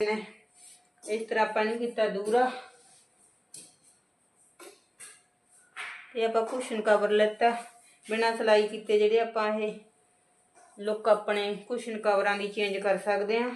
ਇਸ ਤਰ੍ਹਾਂ ਆਪਾਂ ਨੇ ਕੀਤਾ ਦੂਰਾ। ਤੇ ਆਪਾਂ ਕੁਸ਼ਨ ਕਵਰ ਲੈਤਾ। ਬਿਨਾਂ ਸਲਾਈ ਕੀਤੇ ਜਿਹੜੇ ਆਪਾਂ ਇਹ ਲੁੱਕ ਆਪਣੇ ਕੁਸ਼ਨ ਕਵਰਾਂ ਦੀ ਚੇਂਜ ਕਰ ਸਕਦੇ ਆ।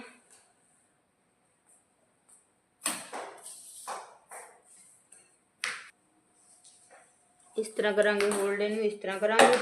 ਇਸ ਤਰ੍ਹਾਂ ਕਰਾਂਗੇ ਹੋਲਡ ਇਹਨੂੰ, ਇਸ ਤਰ੍ਹਾਂ ਕਰਾਂਗੇ।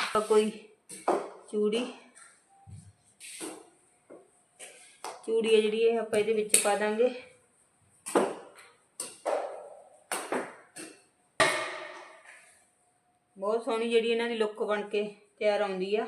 ਆਪਾਂ ਕੋਈ ਚੂੜੀ ਤੂੜੀ ਹੈ ਜਿਹੜੀ ਇਹ ਆਪਾਂ ਇਹਦੇ ਵਿੱਚ ਪਾ ਦਾਂਗੇ। ਬਹੁਤ ਸੋਹਣੀ ਜਿਹੜੀ ਇਹਨਾਂ ਦੀ ਲੁੱਕ ਬਣ ਕੇ ਤਿਆਰ ਆਉਂਦੀ ਆ।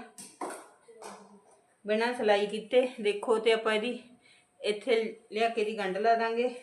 ਬਿਨਾਂ ਸਲਾਈ ਕੀਤੇ ਦੇਖੋ ਤੇ ਆਪਾਂ ਇਹਦੀ, ਇੱਥੇ ਲਿਆ ਕੇ ਦੀ ਗੰਢ ਲਾ ਦਾਂਗੇ।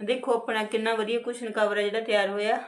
ਦੇਖੋ ਆਪਣਾ ਕਿੰਨਾ ਵਧੀਆ ਕੁਸ਼ਨ ਕਵਰ ਹੈ ਜਿਹੜਾ ਤਿਆਰ ਹੋਇਆ।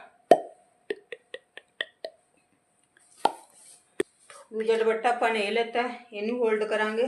ਦੂਜਾ ਦੁਪੱਟਾ ਆਪਾਂ ਨੇ ਇਹ ਲੈਤਾ, ਇਹਨੂੰ ਹੋਲਡ ਕਰਾਂਗੇ।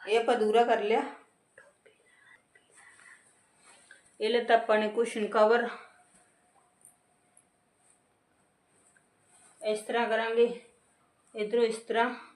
ਇਹ ਆਪਾਂ ਦੂਰਾ ਕਰ ਲਿਆ। ਇਹ ਲੈਤਾ ਆਪਾਂ ਨੇ ਕੁਸ਼ਨ ਕਵਰ ਇਸ ਤਰ੍ਹਾਂ ਕਰਾਂਗੇ। ਇਧਰੋਂ ਇਸ ਤਰ੍ਹਾਂ।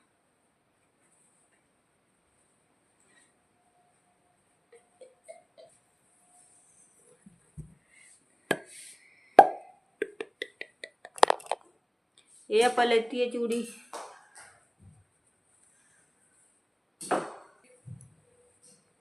ਇਹ ਆਪਾਂ ਲੈਤੀ ਹੈ ਚੂੜੀ।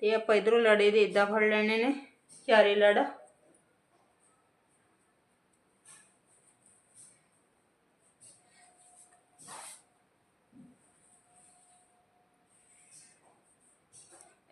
ਤੇ ਆਪਾਂ ਇਧਰੋਂ ਲੜੇ ਦੇ ਇਦਾਂ ਫੜ ਲੈਣੇ ਨੇ, ਚਾਰੇ ਲੜ।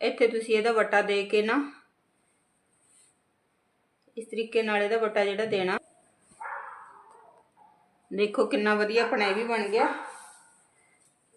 ਇੱਥੇ ਤੁਸੀਂ ਇਹਦਾ ਵਟਾ ਦੇ ਕੇ ਨਾ, ਇਸ ਤਰੀਕੇ ਨਾਲ ਇਹਦਾ ਵਟਾ ਜਿਹੜਾ ਦੇਣਾ। ਦੇਖੋ ਕਿੰਨਾ ਵਧੀਆ ਆਪਣਾ ਇਹ ਵੀ ਬਣ ਗਿਆ।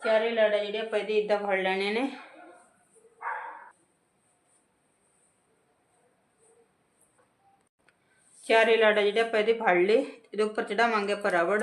ਚਾਰੇ ਲੜਾ ਜਿਹੜੇ ਆਪਾਂ ਇਹਦੇ ਇਦਾਂ ਫੜ ਲੈਣੇ ਨੇ। ਚਾਰੇ ਲਾੜਾ ਜਿਹੜੇ ਆਪਾਂ ਇਹਦੇ ਫੜ ਲਏ, ਇਹਦੇ ਉੱਪਰ ਚੜਾਵਾਂਗੇ ਆਪਾਂ ਰਬੜ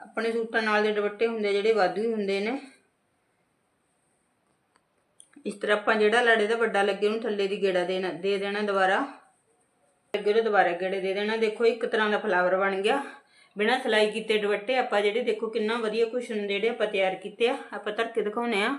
ਆਪਣੇ ਸੂਟਾਂ ਨਾਲ ਦੇ ਦੁਪੱਟੇ ਹੁੰਦੇ ਜਿਹੜੇ ਵਾਧੂ ਹੀ ਹੁੰਦੇ ਨੇ। ਇਸ ਤਰ੍ਹਾਂ ਆਪਾਂ ਜਿਹੜਾ ਲੜੇ ਦਾ ਵੱਡਾ ਲੱਗੇ ਉਹਨੂੰ ਥੱਲੇ ਦੀ ਗੇੜਾ ਦੇਣਾ, ਦੇ ਦੇਣਾ ਦੁਬਾਰਾ। ਅੱਗੇ ਉਹਦੇ ਦੁਬਾਰਾ ਗੇੜੇ ਦੇ ਦੇਣਾ। ਦੇਖੋ, ਇੱਕ ਤਰ੍ਹਾਂ ਦਾ ਫਲਾਵਰ ਬਣ ਗਿਆ। ਬਿਨਾਂ ਸਲਾਈ ਕੀਤੇ ਦੁਪੱਟੇ, ਆਪਾਂ ਜਿਹੜੇ ਦੇਖੋ ਕਿੰਨਾ ਵਧੀਆ ਕੁਸ਼ਨ ਜਿਹੜੇ ਆਪਾਂ ਤਿਆਰ ਕੀਤੇ ਆ, ਆਪਾਂ ਧਰ ਕੇ ਦਿਖਾਉਨੇ ਆ।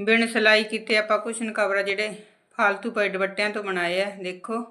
ਬਿਨ ਸਲਾਈ ਕੀਤੇ ਆਪਾਂ ਕੁਸ਼ਨ ਕਵਰ ਜਿਹੜੇ ਫਾਲਤੂ ਪਏ ਦੁਪੱਟਿਆਂ ਤੋਂ ਬਣਾਏ ਆ। ਦੇਖੋ,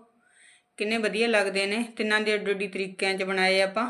ਕਿੰਨੇ ਵਧੀਆ ਲੱਗਦੇ ਨੇ। ਤਿੰਨਾਂ ਦੇ ਅੱਡੋ ਅੱਡੀ ਤਰੀਕਿਆਂ 'ਚ ਬਣਾਏ ਆਪਾਂ।